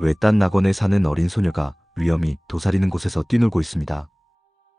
외딴 낙원에 사는 어린 소녀가 위험이 도사리는 곳에서 뛰놀고 있습니다.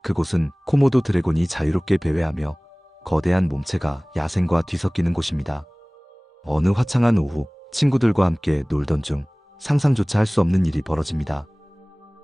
그곳은 코모도 드래곤이 자유롭게 배회하며 거대한 몸체가 야생과 뒤섞이는 곳입니다. 어느 화창한 오후 친구들과 함께 놀던 중 상상조차 할 수 없는 일이 벌어집니다.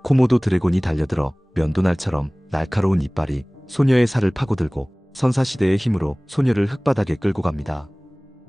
코모도 드래곤이 달려들어 면도날처럼 날카로운 이빨이 소녀의 살을 파고들고 선사시대의 힘으로 소녀를 흙바닥에 끌고 갑니다.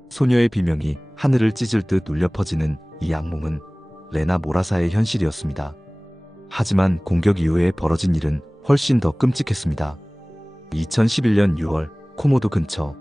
소녀의 비명이 하늘을 찢을 듯 울려 퍼지는 이 악몽은 레나 모라사의 현실이었습니다. 하지만 공격 이후에 벌어진 일은 훨씬 더 끔찍했습니다. 2011년 6월 코모도 근처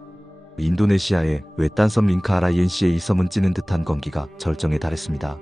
인도네시아의 외딴 섬 링카아라이엔시의 이 섬은 찌는 듯한 건기가 절정에 달했습니다.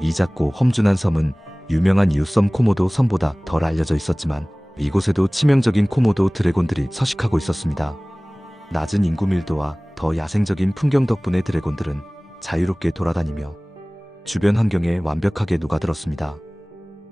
이 작고 험준한 섬은 유명한 이웃섬 코모도 섬보다 덜 알려져 있었지만 이곳에도 치명적인 코모도 드래곤들이 서식하고 있었습니다. 낮은 인구 밀도와 더 야생적인 풍경 덕분에 드래곤들은 자유롭게 돌아다니며 주변 환경에 완벽하게 녹아들었습니다.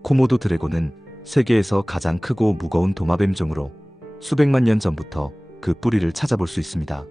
코모도 드래곤은 세계에서 가장 크고 무거운 도마뱀종으로 수백만 년 전부터 그 뿌리를 찾아볼 수 있습니다.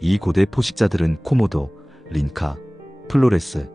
이 고대 포식자들은 코모도, 린카, 플로레스,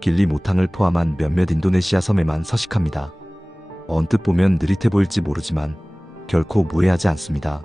길리 모탕을 포함한 몇몇 인도네시아 섬에만 서식합니다. 언뜻 보면 느릿해 보일지 모르지만 결코 무해하지 않습니다.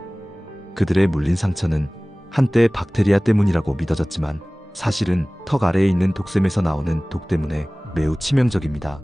그들의 물린 상처는 한때 박테리아 때문이라고 믿어졌지만 사실은 턱 아래에 있는 독샘에서 나오는 독 때문에 매우 치명적입니다.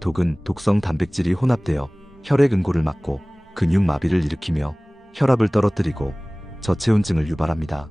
독은 독성 단백질이 혼합되어 혈액 응고를 막고 근육 마비를 일으키며 혈압을 떨어뜨리고 저체온증을 유발합니다.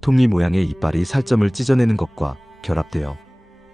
톱니 모양의 이빨이 살점을 찢어내는 것과 결합되어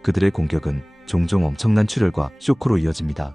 그들의 공격은 종종 엄청난 출혈과 쇼크로 이어집니다.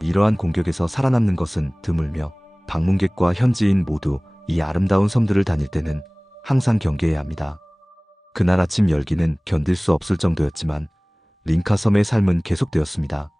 이러한 공격에서 살아남는 것은 드물며 방문객과 현지인 모두 이 아름다운 섬들을 다닐 때는 항상 경계해야 합니다. 그날 아침 열기는 견딜 수 없을 정도였지만 링카 섬의 삶은 계속되었습니다.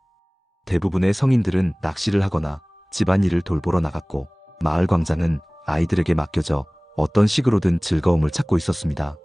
대부분의 성인들은 낚시를 하거나 집안일을 돌보러 나갔고 마을 광장은 아이들에게 맡겨져 어떤 식으로든 즐거움을 찾고 있었습니다.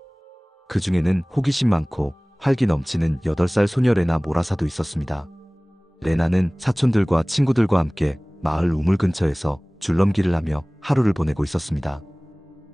그 중에는 호기심 많고 활기 넘치는 8살 소녀 레나 모라사도 있었습니다. 레나는 사촌들과 친구들과 함께 마을 우물 근처에서 줄넘기를 하며 하루를 보내고 있었습니다.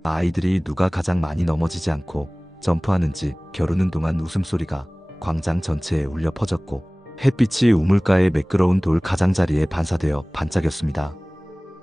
아이들이 누가 가장 많이 넘어지지 않고 점프하는지 겨루는 동안 웃음소리가 광장 전체에 울려 퍼졌고 햇빛이 우물가의 매끄러운 돌 가장자리에 반사되어 반짝였습니다.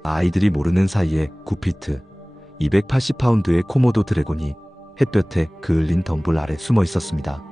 아이들이 모르는 사이에 9피트, 280파운드의 코모도 드래곤이 햇볕에 그을린 덤불 아래 숨어 있었습니다.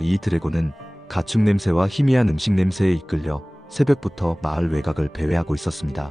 이 드래곤은 가축 냄새와 희미한 음식 냄새에 이끌려 새벽부터 마을 외곽을 배회하고 있었습니다.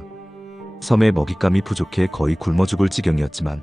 섬의 먹잇감이 부족해 거의 굶어 죽을 지경이었지만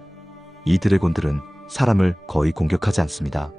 이 드래곤들은 사람을 거의 공격하지 않습니다.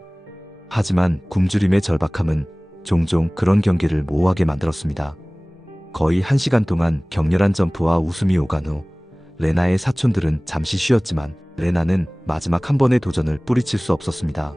하지만 굶주림의 절박함은 종종 그런 경계를 모호하게 만들었습니다. 거의 한 시간 동안 격렬한 점프와 웃음이 오간 후 레나의 사촌들은 잠시 쉬었지만 레나는 마지막 한 번의 도전을 뿌리칠 수 없었습니다.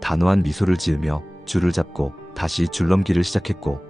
단호한 미소를 지으며 줄을 잡고 다시 줄넘기를 시작했고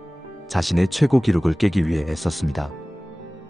자신의 최고 기록을 깨기 위해 애썼습니다.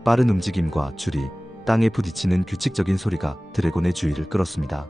빠른 움직임과 줄이 땅에 부딪히는 규칙적인 소리가 드래곤의 주의를 끌었습니다.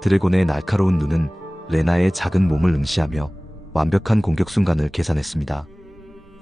드래곤의 날카로운 눈은 레나의 작은 몸을 응시하며 완벽한 공격 순간을 계산했습니다.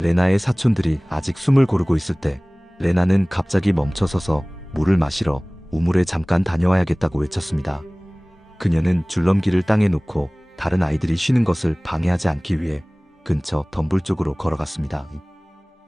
레나의 사촌들이 아직 숨을 고르고 있을 때 레나는 갑자기 멈춰서서 물을 마시러 우물에 잠깐 다녀와야겠다고 외쳤습니다. 그녀는 줄넘기를 땅에 놓고 다른 아이들이 쉬는 것을 방해하지 않기 위해 근처 덤불 쪽으로 걸어갔습니다.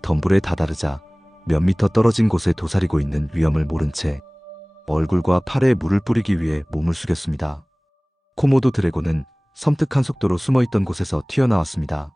덤불에 다다르자 몇 미터 떨어진 곳에 도사리고 있는 위험을 모른 채 얼굴과 팔에 물을 뿌리기 위해 몸을 숙였습니다. 코모도 드래곤은 섬뜩한 속도로 숨어있던 곳에서 튀어나왔습니다.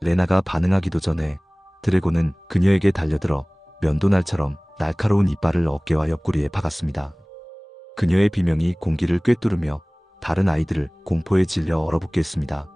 레나가 반응하기도 전에 드래곤은 그녀에게 달려들어 면도날처럼 날카로운 이빨을 어깨와 옆구리에 박았습니다. 그녀의 비명이 공기를 꿰뚫으며 다른 아이들을 공포에 질려 얼어붙게 했습니다.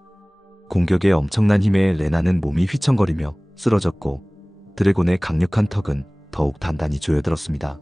공격의 엄청난 힘에 레나는 몸이 휘청거리며 쓰러졌고 드래곤의 강력한 턱은 더욱 단단히 조여들었습니다.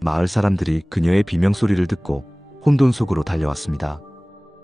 마을 사람들이 그녀의 비명 소리를 듣고 혼돈 속으로 달려왔습니다.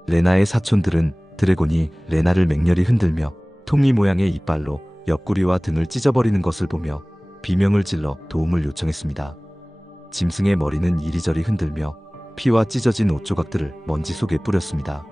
레나의 사촌들은 드래곤이 레나를 맹렬히 흔들며 톱니 모양의 이빨로 옆구리와 등을 찢어버리는 것을 보며 비명을 질러 도움을 요청했습니다. 짐승의 머리는 이리저리 흔들며 피와 찢어진 옷 조각들을 먼지 속에 뿌렸습니다.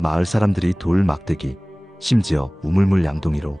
마을 사람들이 돌 막대기, 심지어 우물물 양동이로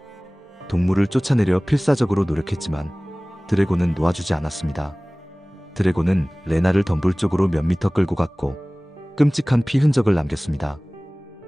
동물을 쫓아내려 필사적으로 노력했지만 드래곤은 놓아주지 않았습니다. 드래곤은 레나를 덤불 쪽으로 몇 미터 끌고 갔고 끔찍한 피 흔적을 남겼습니다.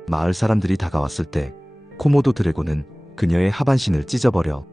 마을 사람들이 다가왔을 때 코모도 드래곤은 그녀의 하반신을 찢어버려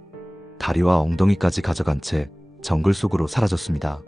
다리와 엉덩이까지 가져간 채 정글 속으로 사라졌습니다.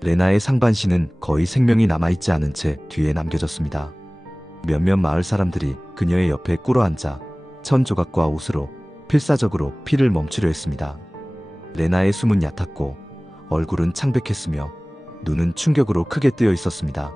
레나의 상반신은 거의 생명이 남아있지 않은 채 뒤에 남겨졌습니다. 몇몇 마을 사람들이 그녀의 옆에 꿇어앉아 천 조각과 옷으로 필사적으로 피를 멈추려 했습니다. 레나의 숨은 얕았고 얼굴은 창백했으며 눈은 충격으로 크게 뜨여 있었습니다.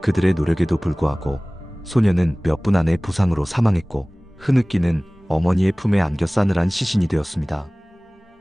그들의 노력에도 불구하고 소녀는 몇 분 안에 부상으로 사망했고 흐느끼는 어머니의 품에 안겨 싸늘한 시신이 되었습니다.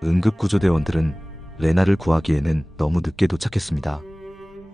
응급구조대원들은 레나를 구하기에는 너무 늦게 도착했습니다.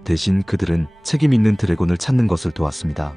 대신 그들은 책임 있는 드래곤을 찾는 것을 도왔습니다.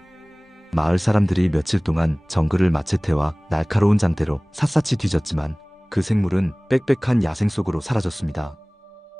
마을 사람들이 며칠 동안 정글을 마체테와 날카로운 장대로 샅샅이 뒤졌지만 그 생물은 빽빽한 야생 속으로 사라졌습니다.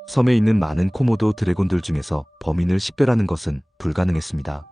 섬에 있는 많은 코모도 드래곤들 중에서 범인을 식별하는 것은 불가능했습니다.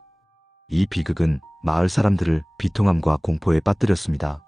이 비극은 마을 사람들을 비통함과 공포에 빠뜨렸습니다.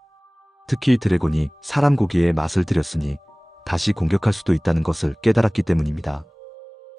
특히 드래곤이 사람 고기에 맛을 들였으니 다시 공격할 수도 있다는 것을 깨달았기 때문입니다.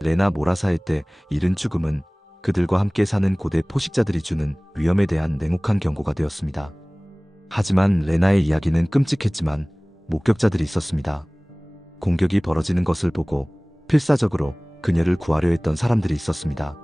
레나 모라사의 때 이른 죽음은 그들과 함께 사는 고대 포식자들이 주는 위험에 대한 냉혹한 경고가 되었습니다. 하지만 레나의 이야기는 끔찍했지만 목격자들이 있었습니다. 공격이 벌어지는 것을 보고 필사적으로 그녀를 구하려 했던 사람들이 있었습니다.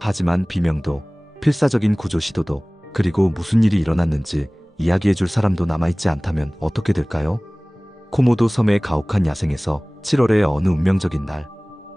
하지만 비명도, 필사적인 구조 시도도, 그리고 무슨 일이 일어났는지 이야기해줄 사람도 남아있지 않다면 어떻게 될까요? 코모도 섬의 가혹한 야생에서 7월의 어느 운명적인 날,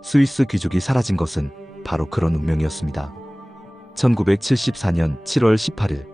스위스 귀족이 사라진 것은 바로 그런 운명이었습니다. 1974년 7월 18일,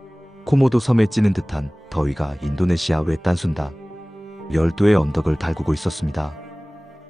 코모도 섬에 찌는 듯한 더위가 인도네시아 외딴순다 열도의 언덕을 달구고 있었습니다.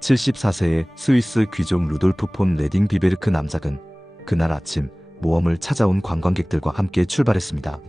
74세의 스위스 귀족 루돌프 폰 레딩 비베르크 남작은 그날 아침 모험을 찾아온 관광객들과 함께 출발했습니다.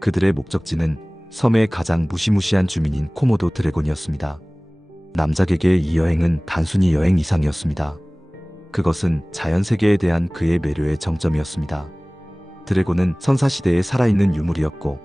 그들의 목적지는 섬의 가장 무시무시한 주민인 코모도 드래곤이었습니다. 남작에게 이 여행은 단순히 여행 이상이었습니다. 그것은 자연세계에 대한 그의 매료의 정점이었습니다. 드래곤은 선사시대에 살아있는 유물이었고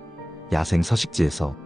야생 서식지에서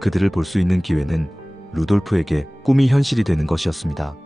그들을 볼 수 있는 기회는 루돌프에게 꿈이 현실이 되는 것이었습니다.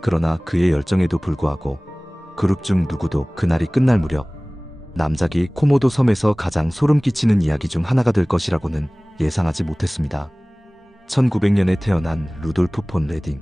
그러나 그의 열정에도 불구하고 그룹 중 누구도 그날이 끝날 무렵 남작이 코모도 섬에서 가장 소름 끼치는 이야기 중 하나가 될 것이라고는 예상하지 못했습니다. 1900년에 태어난 루돌프 폰 레딩.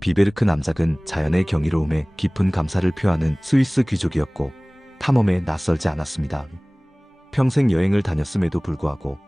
비베르크 남작은 자연의 경이로움에 깊은 감사를 표하는 스위스 귀족이었고 탐험에 낯설지 않았습니다. 평생 여행을 다녔음에도 불구하고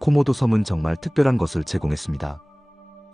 코모도 섬은 정말 특별한 것을 제공했습니다.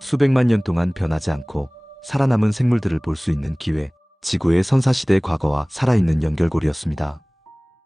수백만 년 동안 변하지 않고 살아남은 생물들을 볼 수 있는 기회, 지구의 선사시대 과거와 살아있는 연결고리였습니다.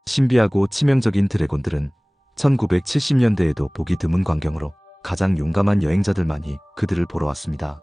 신비하고 치명적인 드래곤들은 1970년대에도 보기 드문 광경으로 가장 용감한 여행자들만이 그들을 보러 왔습니다.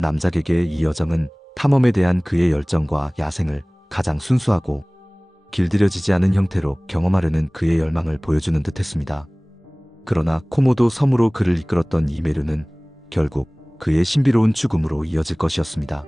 남작에게 이 여정은 탐험에 대한 그의 열정과 야생을 가장 순수하고 길들여지지 않은 형태로 경험하려는 그의 열망을 보여주는 듯 했습니다. 그러나 코모도 섬으로 그를 이끌었던 이메르는 결국 그의 신비로운 죽음으로 이어질 것이었습니다.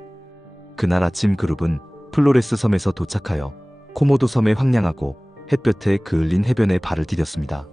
그날 아침 그룹은 플로레스 섬에서 도착하여 코모도 섬의 황량하고 햇볕에 그을린 해변에 발을 디뎠습니다.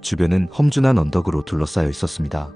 주변은 험준한 언덕으로 둘러싸여 있었습니다.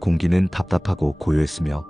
공기는 답답하고 고요했으며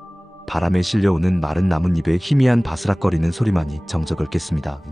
바람에 실려오는 마른 나뭇잎의 희미한 바스락거리는 소리만이 정적을 깼습니다.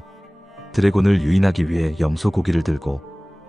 드래곤을 유인하기 위해 염소 고기를 들고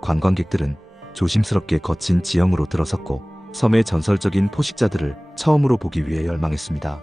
관광객들은 조심스럽게 거친 지형으로 들어섰고 섬의 전설적인 포식자들을 처음으로 보기 위해 열망했습니다.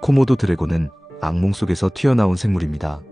코모도 드래곤은 악몽 속에서 튀어나온 생물입니다.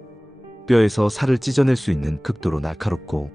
뼈에서 살을 찢어낼 수 있는 극도로 날카롭고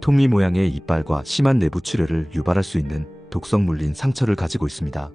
톱니 모양의 이빨과 심한 내부 출혈을 유발할 수 있는 독성 물린 상처를 가지고 있습니다.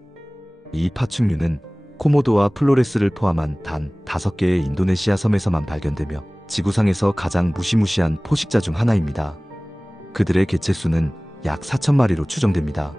이 파충류는 코모도와 플로레스를 포함한 단 다섯 개의 인도네시아 섬에서만 발견되며 지구상에서 가장 무시무시한 포식자 중 하나입니다. 그들의 개체수는 약 4천 마리로 추정됩니다.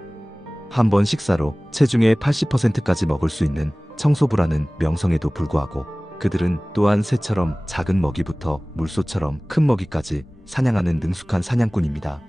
한 번 식사로 체중의 80%까지 먹을 수 있는 청소부라는 명성에도 불구하고 그들은 또한 새처럼 작은 먹이부터 물소처럼 큰 먹이까지 사냥하는 능숙한 사냥꾼입니다.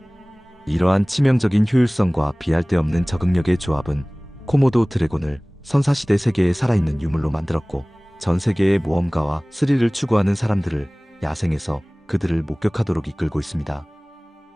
이러한 치명적인 효율성과 비할 데 없는 적응력의 조합은 코모도 드래곤을 선사시대 세계에 살아있는 유물로 만들었고 전 세계의 모험가와 스릴을 추구하는 사람들을 야생에서 그들을 목격하도록 이끌고 있습니다.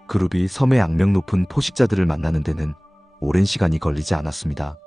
그룹이 섬의 악명 높은 포식자들을 만나는 데는 오랜 시간이 걸리지 않았습니다.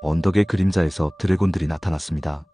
언덕의 그림자에서 드래곤들이 나타났습니다.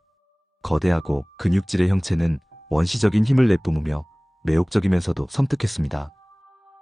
거대하고 근육질의 형체는 원시적인 힘을 내뿜으며 매혹적이면서도 섬뜩했습니다.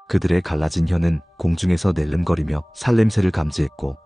그들의 갈라진 혀는 공중에서 낼름거리며 살냄새를 감지했고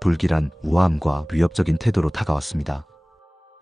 불길한 우아함과 위협적인 태도로 다가왔습니다.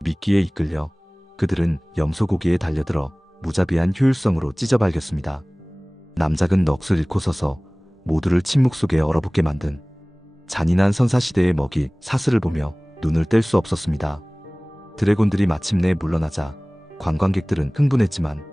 미끼에 이끌려 그들은 염소고기에 달려들어 무자비한 효율성으로 찢어발겼습니다. 남작은 넋을 잃고 서서 모두를 침묵 속에 얼어붙게 만든 잔인한 선사시대의 먹이 사슬을 보며 눈을 뗄 수 없었습니다. 드래곤들이 마침내 물러나자 관광객들은 흥분했지만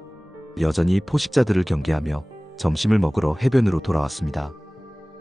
여전히 포식자들을 경계하며 점심을 먹으러 해변으로 돌아왔습니다.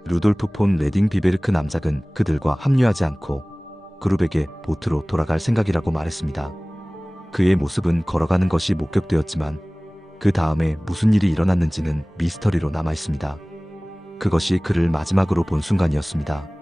루돌프 폰 레딩 비베르크 남작은 그들과 합류하지 않고 그룹에게 보트로 돌아갈 생각이라고 말했습니다. 그의 모습은 걸어가는 것이 목격되었지만 그 다음에 무슨 일이 일어났는지는 미스터리로 남아 있습니다. 그것이 그를 마지막으로 본 순간이었습니다.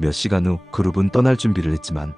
몇 시간 후 그룹은 떠날 준비를 했지만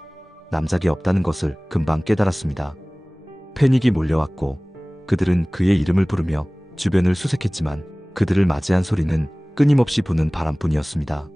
남작이 없다는 것을 금방 깨달았습니다. 패닉이 몰려왔고 그들은 그의 이름을 부르며 주변을 수색했지만 그들을 맞이한 소리는 끊임없이 부는 바람뿐이었습니다.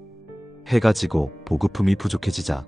해가 지고 보급품이 부족해지자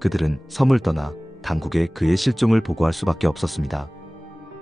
그들은 섬을 떠나 당국에 그의 실종을 보고할 수밖에 없었습니다.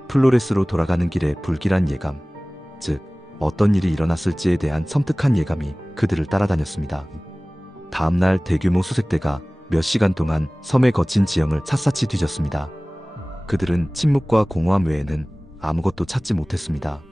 플로레스로 돌아가는 길에 불길한 예감, 즉 어떤 일이 일어났을지에 대한 섬뜩한 예감이 그들을 따라다녔습니다. 다음날 대규모 수색대가 몇 시간 동안 섬의 거친 지형을 샅샅이 뒤졌습니다. 그들은 침묵과 공허함 외에는 아무것도 찾지 못했습니다.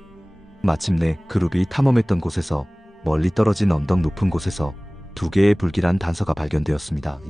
마침내 그룹이 탐험했던 곳에서 멀리 떨어진 언덕 높은 곳에서 두 개의 불길한 단서가 발견되었습니다.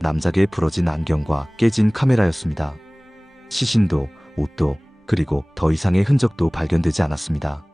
남작의 부러진 안경과 깨진 카메라였습니다. 시신도 옷도 그리고 더 이상의 흔적도 발견되지 않았습니다.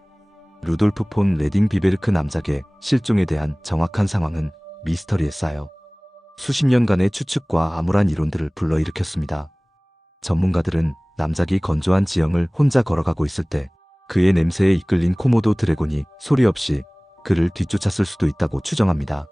루돌프 폰 레딩 비베르크 남작의 실종에 대한 정확한 상황은 미스터리에 쌓여 수십 년간의 추측과 암울한 이론들을 불러일으켰습니다. 전문가들은 남작이 건조한 지형을 혼자 걸어가고 있을 때 그의 냄새에 이끌린 코모도 드래곤이 소리 없이 그를 뒤쫓았을 수도 있다고 추정합니다.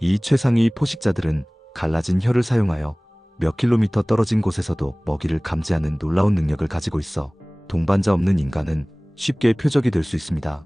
이 최상위 포식자들은 갈라진 혀를 사용하여 몇 킬로미터 떨어진 곳에서도 먹이를 감지하는 놀라운 능력을 가지고 있어 동반자 없는 인간은 쉽게 표적이 될 수 있습니다.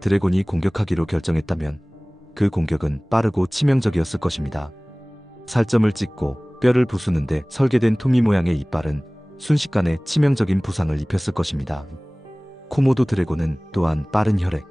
드래곤이 공격하기로 결정했다면 그 공격은 빠르고 치명적이었을 것입니다. 살점을 찍고 뼈를 부수는데 설계된 토미 모양의 이빨은 순식간에 치명적인 부상을 입혔을 것입니다. 코모도 드래곤은 또한 빠른 혈액,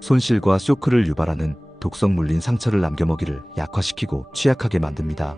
손실과 쇼크를 유발하는 독성 물린 상처를 남겨먹이를 약화시키고 취약하게 만듭니다.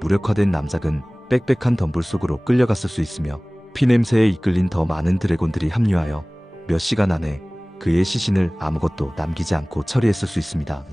무력화된 남작은 빽빽한 덤불 속으로 끌려갔을 수 있으며 피냄새에 이끌린 더 많은 드래곤들이 합류하여 몇 시간 안에 그의 시신을 아무것도 남기지 않고 처리했을 수 있습니다.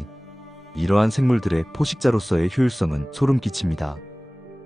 이러한 생물들의 포식자로서의 효율성은 소름 끼칩니다.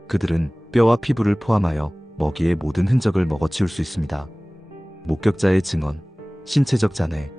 그들은 뼈와 피부를 포함하여 먹이의 모든 흔적을 먹어치울 수 있습니다. 목격자의 증언, 신체적 잔해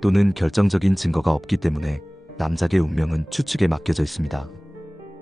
또는 결정적인 증거가 없기 때문에 남작의 운명은 추측에 맡겨져 있습니다.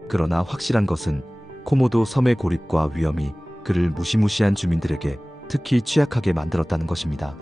그러나 확실한 것은 코모도 섬의 고립과 위험이 그를 무시무시한 주민들에게 특히 취약하게 만들었다는 것입니다.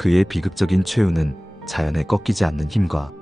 그의 비극적인 최후는 자연에 꺾이지 않는 힘과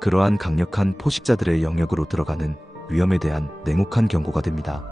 그러한 강력한 포식자들의 영역으로 들어가는 위험에 대한 냉혹한 경고가 됩니다.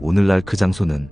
오늘날 그 장소는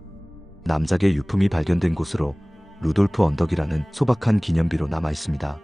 남작의 유품이 발견된 곳으로 루돌프 언덕이라는 소박한 기념비로 남아 있습니다.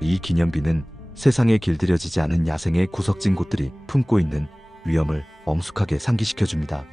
이 기념비는 세상에 길들여지지 않은 야생의 구석진 곳들이 품고 있는 위험을 엄숙하게 상기시켜 줍니다.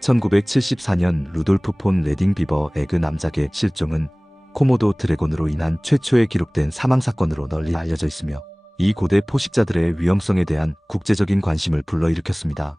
1974년 루돌프 폰 레딩 비버 에그 남작의 실종은 코모도 드래곤으로 인한 최초의 기록된 사망 사건으로 널리 알려져 있으며 이 고대 포식자들의 위험성에 대한 국제적인 관심을 불러일으켰습니다.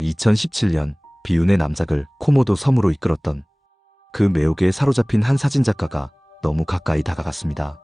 2017년 비운의 남작을 코모도 섬으로 이끌었던 그 매혹에 사로잡힌 한 사진작가가 너무 가까이 다가갔습니다.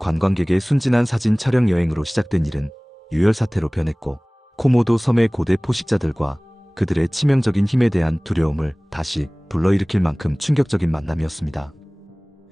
관광객의 순진한 사진 촬영 여행으로 시작된 일은 유혈 사태로 변했고 코모도 섬의 고대 포식자들과 그들의 치명적인 힘에 대한 두려움을 다시 불러일으킬 만큼 충격적인 만남이었습니다.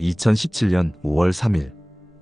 2017년 5월 3일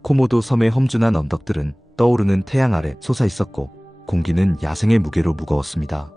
코모도 섬의 험준한 언덕들은 떠오르는 태양 아래 솟아 있었고 공기는 야생의 무게로 무거웠습니다.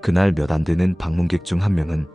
그날 몇 안 되는 방문객 중 한 명은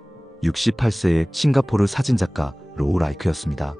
68세의 싱가포르 사진작가 로우 라이크였습니다.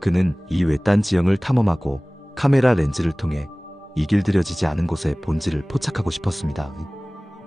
그는 이 외딴 지형을 탐험하고 카메라 렌즈를 통해 이 길들여지지 않은 곳의 본질을 포착하고 싶었습니다.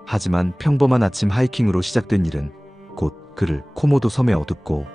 하지만 평범한 아침 하이킹으로 시작된 일은 곧 그를 코모도 섬의 어둡고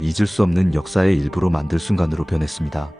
잊을 수 없는 역사의 일부로 만들 순간으로 변했습니다.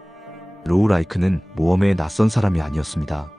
로우 라이크는 모험에 낯선 사람이 아니었습니다.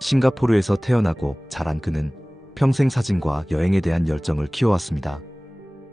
싱가포르에서 태어나고 자란 그는 평생 사진과 여행에 대한 열정을 키워왔습니다.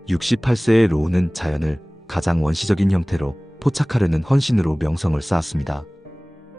68세의 로우는 자연을 가장 원시적인 형태로 포착하려는 헌신으로 명성을 쌓았습니다.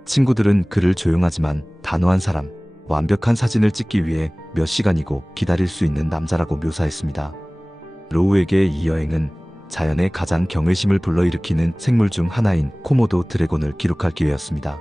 친구들은 그를 조용하지만 단호한 사람, 완벽한 사진을 찍기 위해 몇 시간이고 기다릴 수 있는 남자라고 묘사했습니다. 로우에게 이 여행은 자연의 가장 경외심을 불러일으키는 생물 중 하나인 코모도 드래곤을 기록할 기회였습니다.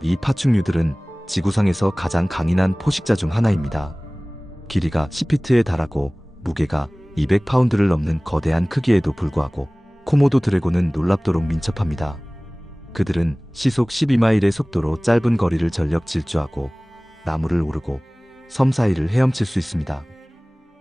이 파충류들은 지구상에서 가장 강인한 포식자 중 하나입니다. 길이가 10피트에 달하고 무게가 200파운드를 넘는 거대한 크기에도 불구하고 코모도 드래곤은 놀랍도록 민첩합니다. 그들은 시속 12마일의 속도로 짧은 거리를 전력 질주하고 나무를 오르고 섬 사이를 헤엄칠 수 있습니다.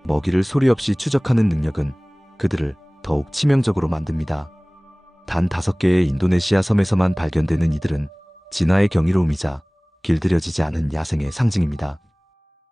먹이를 소리 없이 추적하는 능력은 그들을 더욱 치명적으로 만듭니다. 단 다섯 개의 인도네시아 섬에서만 발견되는 이들은 진화의 경이로움이자 길들여지지 않은 야생의 상징입니다.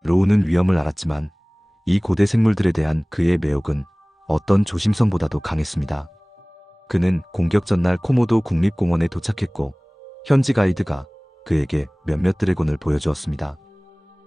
로우는 위험을 알았지만 이 고대 생물들에 대한 그의 매혹은 어떤 조심성보다도 강했습니다. 그는 공격 전날 코모도 국립공원에 도착했고 현지 가이드가 그에게 몇몇 드래곤을 보여주었습니다.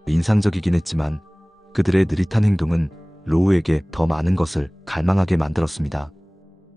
인상적이긴 했지만 그들의 느릿한 행동은 로우에게 더 많은 것을 갈망하게 만들었습니다.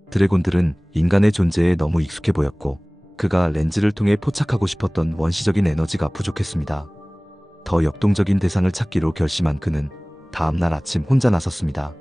드래곤들은 인간의 존재에 너무 익숙해 보였고 그가 렌즈를 통해 포착하고 싶었던 원시적인 에너지가 부족했습니다. 더 역동적인 대상을 찾기로 결심한 그는 다음날 아침 혼자 나섰습니다.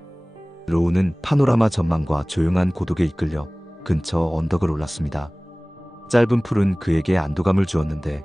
로우는 파노라마 전망과 조용한 고독에 이끌려 근처 언덕을 올랐습니다. 짧은 풀은 그에게 안도감을 주었는데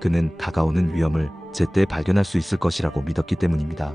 그는 다가오는 위험을 제때 발견할 수 있을 것이라고 믿었기 때문입니다.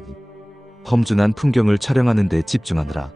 험준한 풍경을 촬영하는 데 집중하느라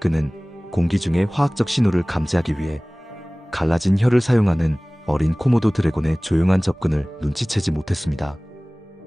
그는 공기 중의 화학적 신호를 감지하기 위해 갈라진 혀를 사용하는 어린 코모도 드래곤의 조용한 접근을 눈치채지 못했습니다.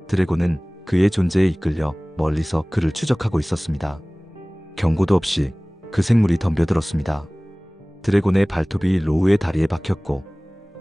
드래곤은 그의 존재에 이끌려 멀리서 그를 추적하고 있었습니다. 경고도 없이 그 생물이 덤벼들었습니다. 드래곤의 발톱이 로우의 다리에 박혔고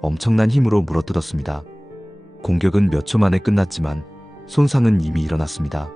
엄청난 힘으로 물어뜯었습니다. 공격은 몇 초 만에 끝났지만 손상은 이미 일어났습니다.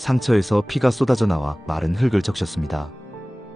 상처에서 피가 쏟아져 나와 마른 흙을 적셨습니다.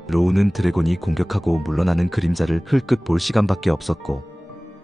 로우는 드래곤이 공격하고 물러나는 그림자를 흘끗 볼 시간밖에 없었고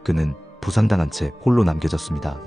그는 부상당한 채 홀로 남겨졌습니다.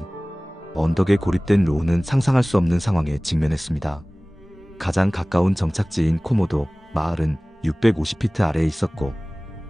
언덕에 고립된 로우는 상상할 수 없는 상황에 직면했습니다. 가장 가까운 정착지인 코모도 마을은 650피트 아래에 있었고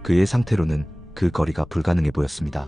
그의 상태로는 그 거리가 불가능해 보였습니다.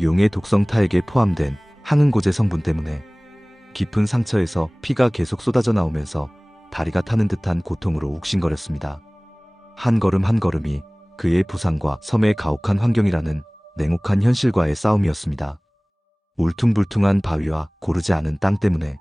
용의 독성 타액에 포함된 항응고제 성분 때문에 깊은 상처에서 피가 계속 쏟아져 나오면서 다리가 타는 듯한 고통으로 욱신거렸습니다. 한 걸음 한 걸음이 그의 부상과 섬의 가혹한 환경이라는 냉혹한 현실과의 싸움이었습니다. 울퉁불퉁한 바위와 고르지 않은 땅 때문에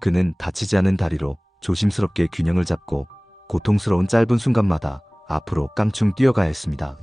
그는 다치지 않은 다리로 조심스럽게 균형을 잡고 고통스러운 짧은 순간마다 앞으로 깡충 뛰어가야 했습니다.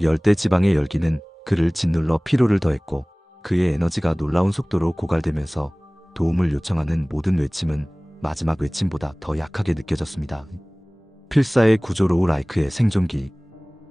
열대 지방의 열기는 그를 짓눌러 피로를 더했고 그의 에너지가 놀라운 속도로 고갈되면서 도움을 요청하는 모든 외침은 마지막 외침보다 더 약하게 느껴졌습니다. 필사의 구조 로우 라이크의 생존기.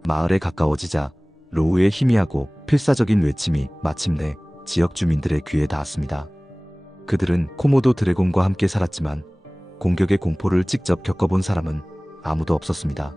마을에 가까워지자 로우의 희미하고 필사적인 외침이 마침내 지역 주민들의 귀에 닿았습니다. 그들은 코모도 드래곤과 함께 살았지만 공격의 공포를 직접 겪어본 사람은 아무도 없었습니다.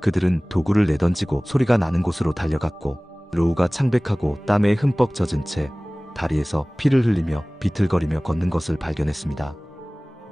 그들은 도구를 내던지고 소리가 나는 곳으로 달려갔고 로우가 창백하고 땀에 흠뻑 젖은 채 다리에서 피를 흘리며 비틀거리며 걷는 것을 발견했습니다.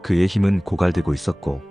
그의 힘은 고갈되고 있었고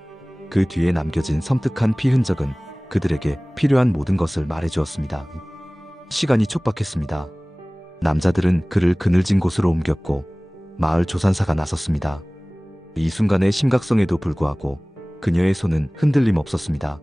그 뒤에 남겨진 섬뜩한 피 흔적은 그들에게 필요한 모든 것을 말해주었습니다. 시간이 촉박했습니다. 남자들은 그를 그늘진 곳으로 옮겼고 마을 조산사가 나섰습니다. 이 순간의 심각성에도 불구하고 그녀의 손은 흔들림 없었습니다.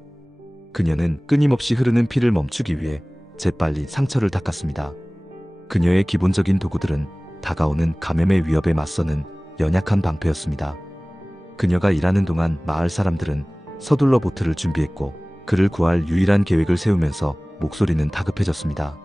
그녀는 끊임없이 흐르는 피를 멈추기 위해 재빨리 상처를 닦았습니다. 그녀의 기본적인 도구들은 다가오는 감염의 위협에 맞서는 연약한 방패였습니다. 그녀가 일하는 동안 마을 사람들은 서둘러 보트를 준비했고 그를 구할 유일한 계획을 세우면서 목소리는 다급해졌습니다.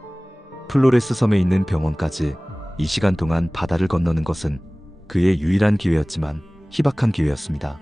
플로레스 섬에 있는 병원까지 이 시간 동안 바다를 건너는 것은 그의 유일한 기회였지만 희박한 기회였습니다.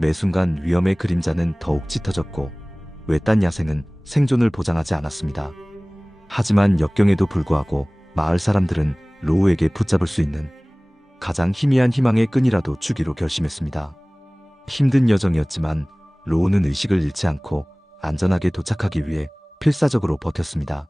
매 순간 위험의 그림자는 더욱 짙어졌고 외딴 야생은 생존을 보장하지 않았습니다. 하지만 역경에도 불구하고 마을 사람들은 로우에게 붙잡을 수 있는 가장 희미한 희망의 끈이라도 주기로 결심했습니다. 힘든 여정이었지만 로우는 의식을 잃지 않고 안전하게 도착하기 위해 필사적으로 버텼습니다.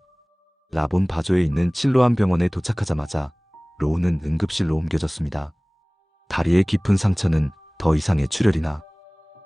라본 바조에 있는 칠로암 병원에 도착하자마자 로우는 응급실로 옮겨졌습니다. 다리의 깊은 상처는 더 이상의 출혈이나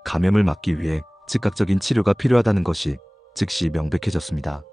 감염을 막기 위해 즉각적인 치료가 필요하다는 것이 즉시 명백해졌습니다.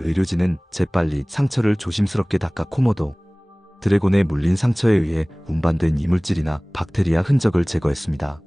의료진은 재빨리 상처를 조심스럽게 닦아 코모도 드래곤에 물린 상처에 의해 운반된 이물질이나 박테리아 흔적을 제거했습니다.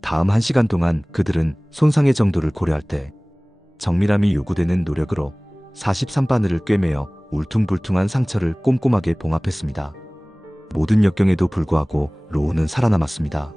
다음 1시간 동안 그들은 손상의 정도를 고려할 때 정밀함이 요구되는 노력으로 43바늘을 꿰매어 울퉁불퉁한 상처를 꼼꼼하게 봉합했습니다. 모든 역경에도 불구하고 로우는 살아남았습니다.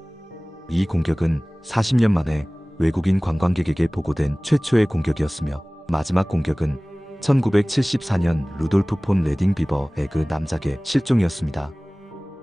이 공격은 40년 만에 외국인 관광객에게 보고된 최초의 공격이었으며 마지막 공격은 1974년 루돌프 폰 레딩 비버의 그 남작의 실종이었습니다.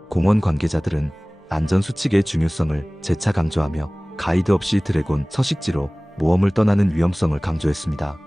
공원 관계자들은 안전수칙의 중요성을 재차 강조하며 가이드 없이 드래곤 서식지로 모험을 떠나는 위험성을 강조했습니다.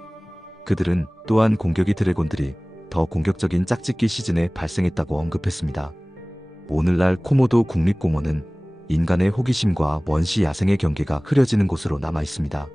그들은 또한 공격이 드래곤들이 더 공격적인 짝짓기 시즌에 발생했다고 언급했습니다. 오늘날 코모도 국립공원은 인간의 호기심과 원시 야생의 경계가 흐려지는 곳으로 남아 있습니다.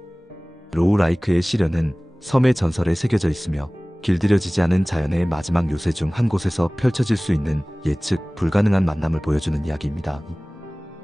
로우라이크의 시련은 섬의 전설에 새겨져 있으며 길들여지지 않은 자연의 마지막 요새 중 한 곳에서 펼쳐질 수 있는 예측 불가능한 만남을 보여주는 이야기입니다.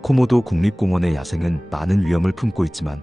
코모도 국립공원의 야생은 많은 위험을 품고 있지만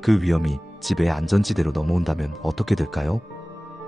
그 위험이 집의 안전지대로 넘어온다면 어떻게 될까요?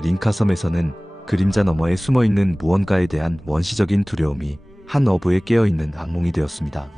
링카섬에서는 그림자 너머에 숨어 있는 무언가에 대한 원시적인 두려움이 한 어부에 깨어 있는 악몽이 되었습니다.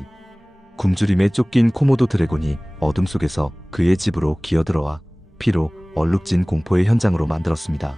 굶주림에 쫓긴 코모도 드래곤이 어둠 속에서 그의 집으로 기어들어와 피로 얼룩진 공포의 현장으로 만들었습니다.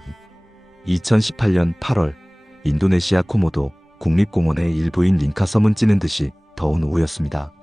2018년 8월 인도네시아 코모도 국립공원의 일부인 링카섬은 찌는 듯이 더운 오후였습니다.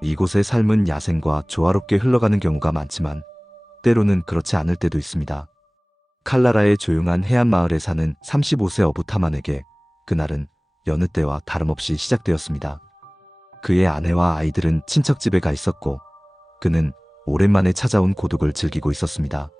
이곳의 삶은 야생과 조화롭게 흘러가는 경우가 많지만 때로는 그렇지 않을 때도 있습니다. 칼라라의 조용한 해안 마을에 사는 35세 어부 타만에게 그날은 여느 때와 다름없이 시작되었습니다. 그의 아내와 아이들은 친척집에 가 있었고 그는 오랜만에 찾아온 고독을 즐기고 있었습니다.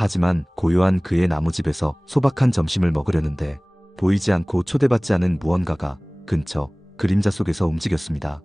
하지만 고요한 그의 나무집에서 소박한 점심을 먹으려는데 보이지 않고 초대받지 않은 무언가가 근처 그림자 속에서 움직였습니다.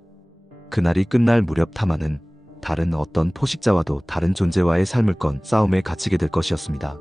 그날이 끝날 무렵 타마는 다른 어떤 포식자와도 다른 존재와의 삶을 건 싸움에 갇히게 될 것이었습니다.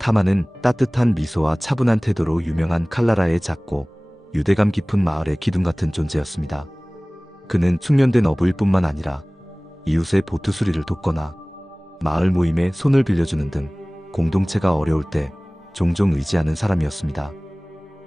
타마는 따뜻한 미소와 차분한 태도로 유명한 칼라라의 작고 유대감 깊은 마을의 기둥 같은 존재였습니다. 그는 숙련된 어부일 뿐만 아니라 이웃의 보트 수리를 돕거나 마을 모임에 손을 빌려주는 등 공동체가 어려울 때 종종 의지하는 사람이었습니다.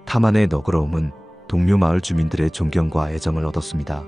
타만의 너그러움은 동료 마을 주민들의 존경과 애정을 얻었습니다.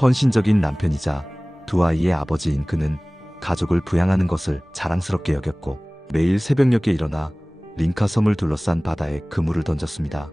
헌신적인 남편이자 두 아이의 아버지인 그는 가족을 부양하는 것을 자랑스럽게 여겼고 매일 새벽녘에 일어나 링카섬을 둘러싼 바다에 그물을 던졌습니다.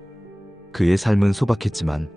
그의 삶은 소박했지만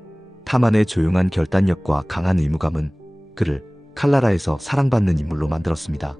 타만의 조용한 결단력과 강한 의무감은 그를 칼라라에서 사랑받는 인물로 만들었습니다.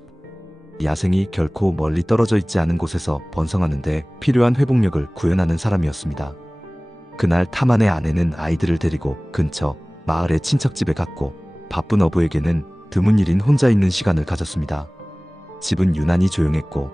야생이 결코 멀리 떨어져 있지 않은 곳에서 번성하는데 필요한 회복력을 구현하는 사람이었습니다. 그날 타만의 아내는 아이들을 데리고 근처 마을의 친척집에 갔고 바쁜 어부에게는 드문 일인 혼자 있는 시간을 가졌습니다. 집은 유난히 조용했고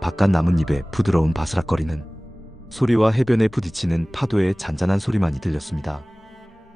바깥 나뭇잎에 부드러운 바스락거리는 소리와 해변에 부딪히는 파도의 잔잔한 소리만이 들렸습니다.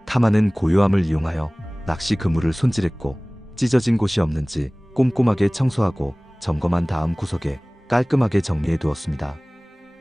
타마는 고요함을 이용하여 낚시 그물을 손질했고 찢어진 곳이 없는지 꼼꼼하게 청소하고 점검한 다음 구석에 깔끔하게 정리해 두었습니다.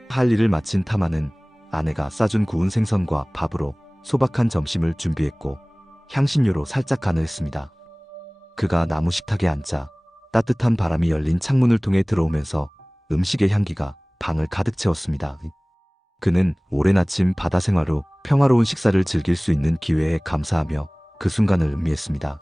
할 일을 마친 타마는 아내가 싸준 구운 생선과 밥으로 소박한 점심을 준비했고 향신료로 살짝 간을 했습니다. 그가 나무 식탁에 앉자 따뜻한 바람이 열린 창문을 통해 들어오면서 음식의 향기가 방을 가득 채웠습니다. 그는 오랜 아침 바다 생활 후 평화로운 식사를 즐길 수 있는 기회에 감사하며 그 순간을 음미했습니다.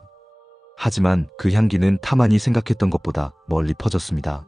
하지만 그 향기는 타만이 생각했던 것보다 멀리 퍼졌습니다.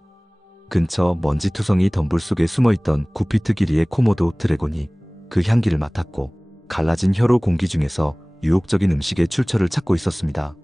근처 먼지투성이 덤불 속에 숨어있던 구피트 길이의 코모도 드래곤이 그 향기를 맡았고 갈라진 혀로 공기 중에서 유혹적인 음식의 출처를 찾고 있었습니다.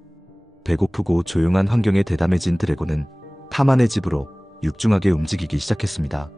배고프고 조용한 환경에 대담해진 드래곤은 타만의 집으로 육중하게 움직이기 시작했습니다.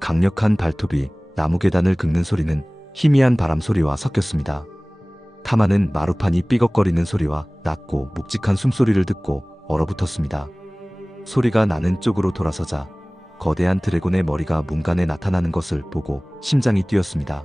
강력한 발톱이 나무 계단을 긁는 소리는 희미한 바람 소리와 섞였습니다. 타마는 마루판이 삐걱거리는 소리와 낮고 묵직한 숨소리를 듣고 얼어붙었습니다. 소리가 나는 쪽으로 돌아서자 거대한 드래곤의 머리가 문간에 나타나는 것을 보고 심장이 뛰었습니다.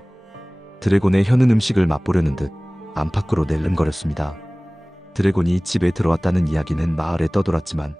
드래곤의 혀는 음식을 맛보려는 듯 안팎으로 낼름거렸습니다. 드래곤이 집에 들어왔다는 이야기는 마을에 떠돌았지만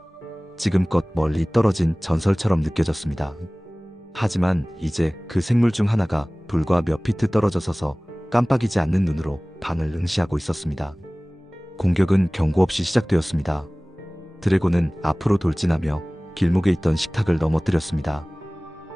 지금껏 멀리 떨어진 전설처럼 느껴졌습니다. 하지만 이제 그 생물 중 하나가 불과 몇 피트 떨어져 서서 깜빡이지 않는 눈으로 방을 응시하고 있었습니다. 공격은 경고 없이 시작되었습니다. 드래곤은 앞으로 돌진하며 길목에 있던 식탁을 넘어뜨렸습니다.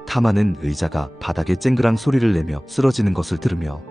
타마는 의자가 바닥에 쨍그랑 소리를 내며 쓰러지는 것을 들으며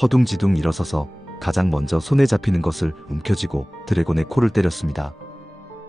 허둥지둥 일어서서 가장 먼저 손에 잡히는 것을 움켜쥐고 드래곤의 코를 때렸습니다.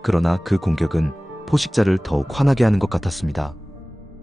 그러나 그 공격은 포식자를 더욱 화나게 하는 것 같았습니다.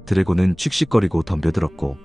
드래곤은 씩씩거리고 덤벼들었고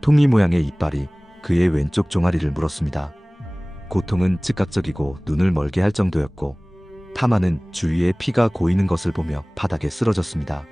통이 모양의 이빨이 그의 왼쪽 종아리를 물었습니다. 고통은 즉각적이고 눈을 멀게 할 정도였고 타마는 주위에 피가 고이는 것을 보며 바닥에 쓰러졌습니다.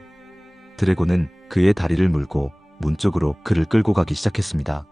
드래곤은 그의 다리를 물고 문 쪽으로 그를 끌고 가기 시작했습니다.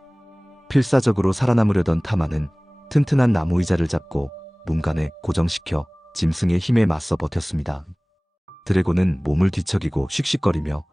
필사적으로 살아남으려던 타마는 튼튼한 나무 의자를 잡고 문간에 고정시켜 짐승의 힘에 맞서 버텼습니다. 드래곤은 몸을 뒤척이고 씩씩거리며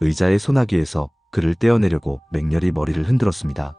의자의 소나기에서 그를 떼어내려고 맹렬히 머리를 흔들었습니다.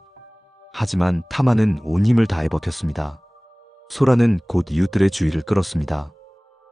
하지만 타마는 온 힘을 다해 버텼습니다. 소라는 곧 이웃들의 주의를 끌었습니다.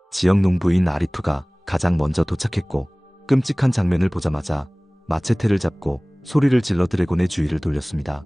지역 농부인 아리프가 가장 먼저 도착했고 끔찍한 장면을 보자마자 마체테를 잡고 소리를 질러 드래곤의 주의를 돌렸습니다.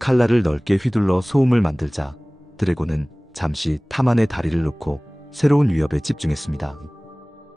칼날을 넓게 휘둘러 소음을 만들자 드래곤은 잠시 타만의 다리를 놓고 새로운 위협에 집중했습니다.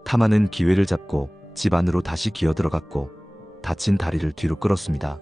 타만은 기회를 잡고 집 안으로 다시 기어 들어갔고 다친 다리를 뒤로 끌었습니다.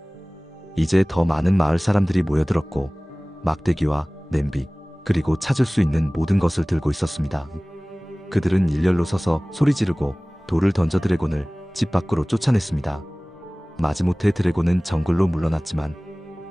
이제 더 많은 마을 사람들이 모여들었고 막대기와 냄비 그리고 찾을 수 있는 모든 것을 들고 있었습니다. 그들은 일렬로 서서 소리 지르고 돌을 던져 드래곤을 집 밖으로 쫓아냈습니다. 마지못해 드래곤은 정글로 물러났지만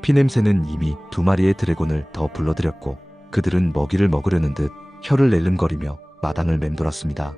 피냄새는 이미 두 마리의 드래곤을 더 불러들였고 그들은 먹이를 먹으려는 듯 혀를 낼름거리며 마당을 맴돌았습니다.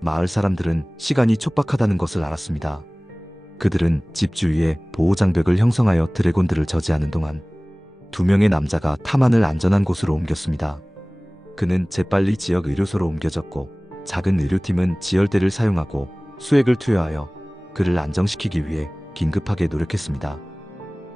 마을 사람들은 시간이 촉박하다는 것을 알았습니다. 그들은 집 주위에 보호장벽을 형성하여 드래곤들을 저지하는 동안 두 명의 남자가 타만을 안전한 곳으로 옮겼습니다. 그는 재빨리 지역 의료소로 옮겨졌고 작은 의료팀은 지혈대를 사용하고 수액을 투여하여 그를 안정시키기 위해 긴급하게 노력했습니다.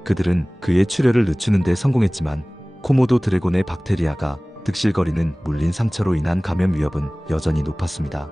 그들은 그의 출혈을 늦추는 데 성공했지만 코모도 드래곤의 박테리아가 득실거리는 물린 상처로 인한 감염 위협은 여전히 높았습니다.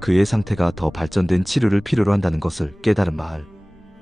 그의 상태가 더 발전된 치료를 필요로 한다는 것을 깨달은 마을.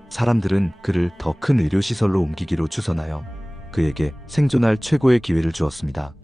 사람들은 그를 더 큰 의료시설로 옮기기로 추선하여 그에게 생존할 최고의 기회를 주었습니다.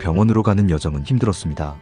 병원으로 가는 여정은 힘들었습니다.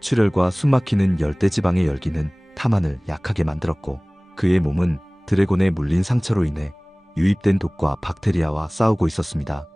출혈과 숨막히는 열대지방의 열기는 타만을 약하게 만들었고 그의 몸은 드래곤에 물린 상처로 인해 유입된 독과 박테리아와 싸우고 있었습니다.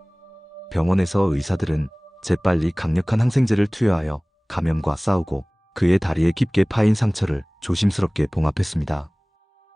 병원에서 의사들은 재빨리 강력한 항생제를 투여하여 감염과 싸우고 그의 다리에 깊게 파인 상처를 조심스럽게 봉합했습니다.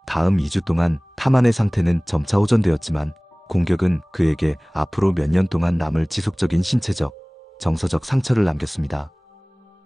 다음 2주 동안 타만의 상태는 점차 호전되었지만 공격은 그에게 앞으로 몇 년 동안 남을 지속적인 신체적, 정서적 상처를 남겼습니다.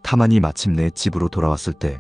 타만이 마침내 집으로 돌아왔을 때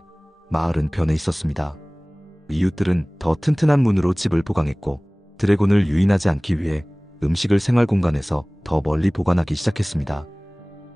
마을은 변해 있었습니다. 이웃들은 더 튼튼한 문으로 집을 보강했고 드래곤을 유인하지 않기 위해 음식을 생활 공간에서 더 멀리 보관하기 시작했습니다.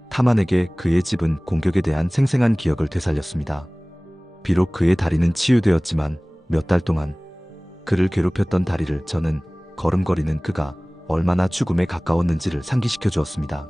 타만에게 그의 집은 공격에 대한 생생한 기억을 되살렸습니다. 비록 그의 다리는 치유되었지만 몇 달 동안 그를 괴롭혔던 다리를 저는 걸음거리는 그가 얼마나 죽음에 가까웠는지를 상기시켜 주었습니다.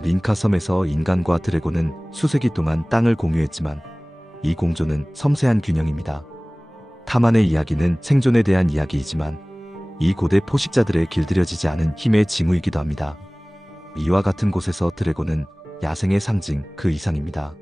링카 섬에서 인간과 드래곤은 수세기 동안 땅을 공유했지만 이 공조는 섬세한 균형입니다. 타만의 이야기는 생존에 대한 이야기이지만 이 고대 포식자들의 길들여지지 않은 힘의 징후이기도 합니다. 이와 같은 곳에서 드래곤은 야생의 상징 그 이상입니다.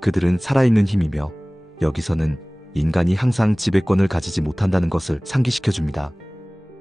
그들은 살아있는 힘이며 여기서는 인간이 항상 지배권을 가지지 못한다는 것을 상기시켜 줍니다.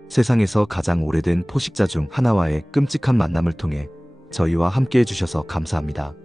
세상에서 가장 오래된 포식자 중 하나와의 끔찍한 만남을 통해 저희와 함께 해주셔서 감사합니다.